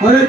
হরে